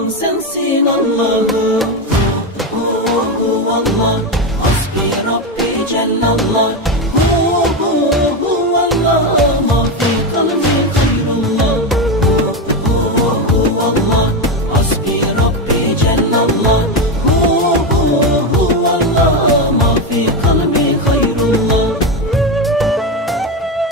olan sensin Allah'ım. Oh, oh, oh, Allah. Hasbi Rabbi Cellallah.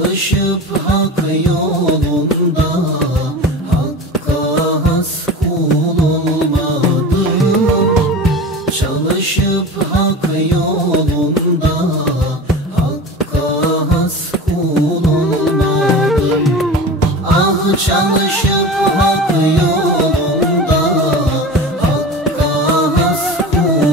وشبهه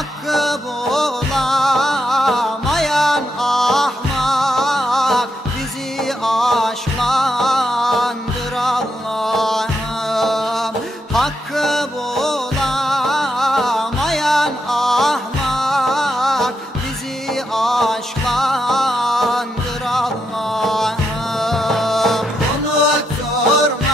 akbo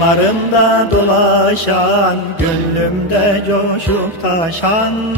Damarımda dolaşan, gönlümde coşup taşan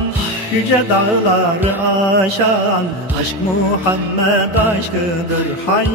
Yüce dağları aşan, aşk Muhammed aşkıdır hay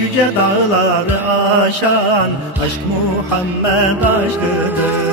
Yüce dağları aşan, aşk Muhammed aşkıdır.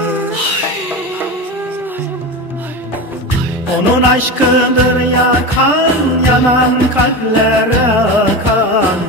Onun aşkıdır yakan, yanan kalplere akan.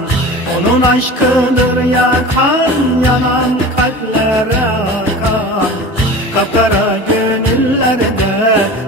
Onun aşkıdır yakan, yanan kalplere akan Kapkara gönüllerde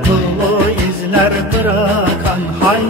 nurlu izler bırakan Hay.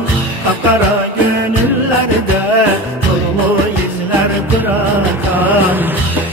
Kapkara gönüllerde nurlu izler bırakan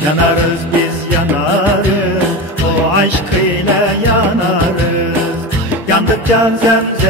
Yanarız biz yanarız, o aşk ile yanarız. Yandıkça zemzem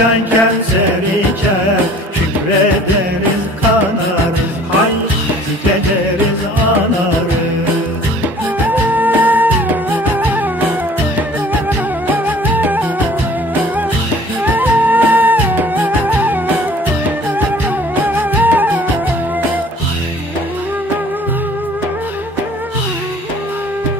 Yandıkça kevser içer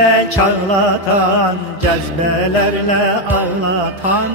ismiyle çağlatan, cezbelerle ağlatan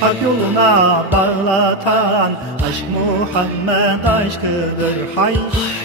Hak yoluna bağlatan, aşk Muhammed aşkıdır. Hay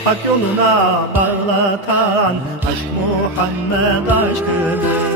Hak yoluna bağlatan, aşk Muhammed aşkıdır.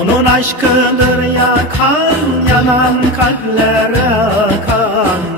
Onun aşkıdır yakan, yanan kalplere akan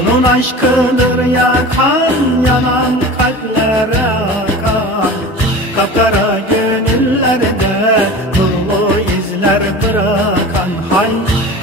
Onun aşkıdır yakan, yanan kalplere akan. Kapkara gönüllerde nurlu izler bırakan. Hay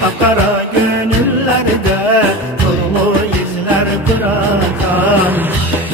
kapkara gönüllerde nurlu izler bırakan.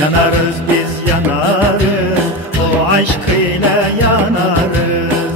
Yanarız biz yanarız, o aşk ile yanarız.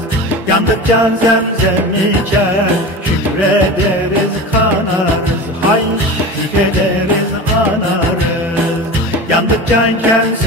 Yandıkça zemzem içer Şükrederiz kanarız Hay zikrederiz anarız kevser içer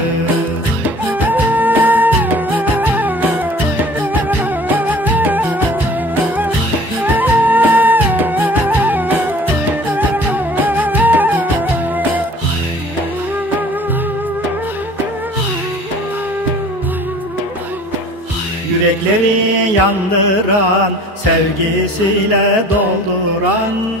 yandıran, sevgisiyle dolduran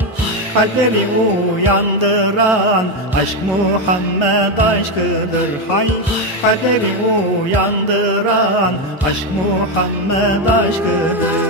Kalpleri uyandıran, aşk Muhammed aşkıdır. Hay Kalpleri uyandıran, aşk Muhammed aşkıdır.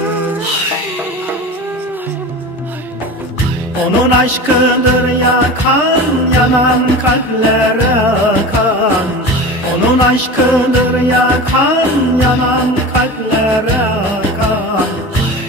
Onun aşkıdır yakan, yanan kalplere akan Onun aşkıdır yakan, yanan kalplere akan.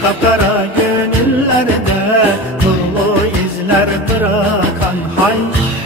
Kapkara gönüllerde nurlu izler bırakan. Hay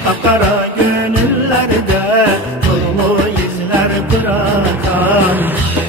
kapkara gönüllerde nurlu izler bırakan.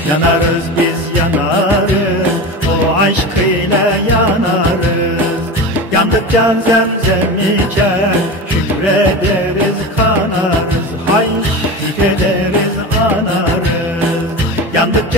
Yanarız biz yanarız, o aşk ile yanarız. Yandıkça zemzem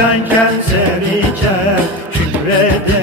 Yandıkça kevser içer Şükrederiz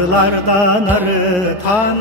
günahlardan arıtan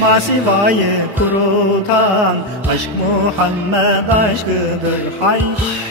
Masivayı kurutan, aşk Muhammed aşkıdır hay.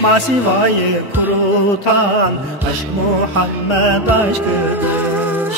Masivayı kurutan, aşk Muhammed aşkıdır.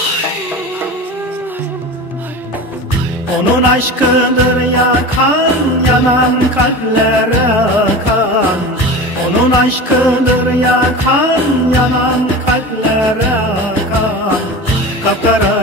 Onun aşkıdır yakan, yanan kalplere akan. Onun aşkıdır yakan, yanan kalplere akan. Kapkara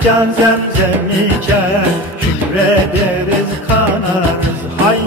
iken zemzem iken Şükrederiz kanarız hay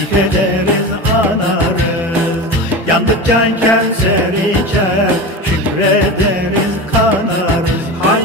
Şükrederiz anarız. Yandıkken kenser iken Şükrederiz kanarız hay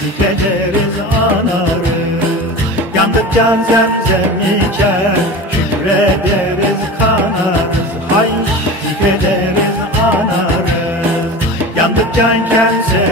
Şükrederiz anarız. Yandıkken zemzem iken Şükrederiz kanarız hay Şükrederiz anarız. Yandıkken kenser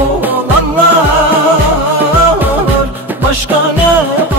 olanlar. Başka ne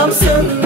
adamsın.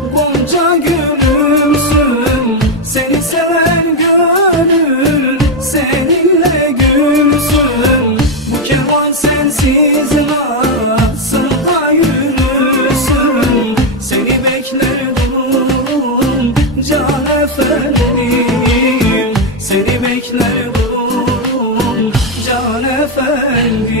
Can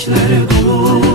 çiçekleri dolu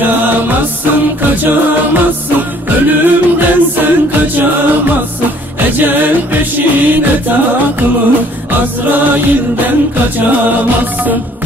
Kaçamazsın, kaçamazsın. Ölümden sen kaçamazsın. Ecel peşine takılır Azrail'den kaçamazsın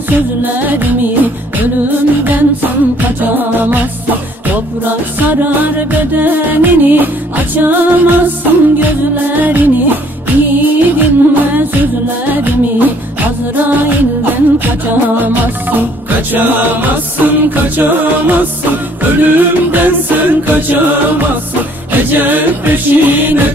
sözlerimi Ölümden sen kaçamazsın. Toprak sarar bedenini Açamazsın gözlerini. İyi dinle sözlerimi Azrail'den kaçamazsın. Kaçamazsın, kaçamazsın. Ölümden sen kaçamazsın. Ecel peşine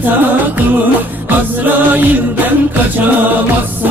takılır. Azrail'den kaçamazsın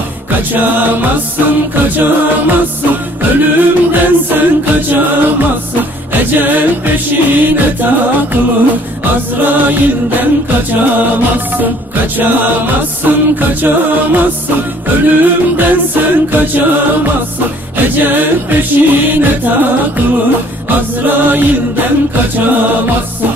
Kaçamazsın, kaçamazsın. Ölümden sen kaçamazsın. Ecel peşine takılır Azrail'den kaçamazsın. Kaçamazsın, kaçamazsın. Ölümden sen kaçamazsın. Ecel peşine takılır Azrail'den kaçamazsın.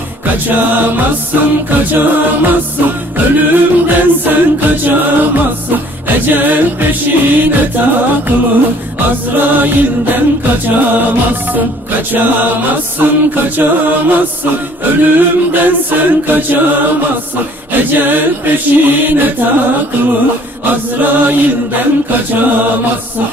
Kaçamazsın, kaçamazsın. Ölümden sen kaçamazsın Ecel peşine takılır Azrail'den kaçamazsın Kaçamazsın, kaçamazsın. Ölümden sen kaçamazsın. Ecel peşine takılır Azrail'den kaçamazsın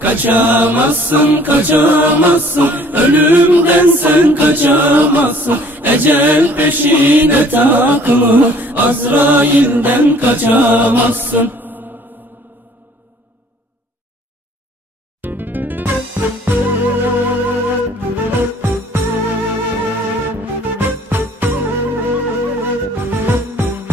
Kaçamazsın, kaçamazsın. Ölümden sen kaçamazsın. Ecel peşine takılır Azrail'den kaçamazsın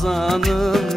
Hazanım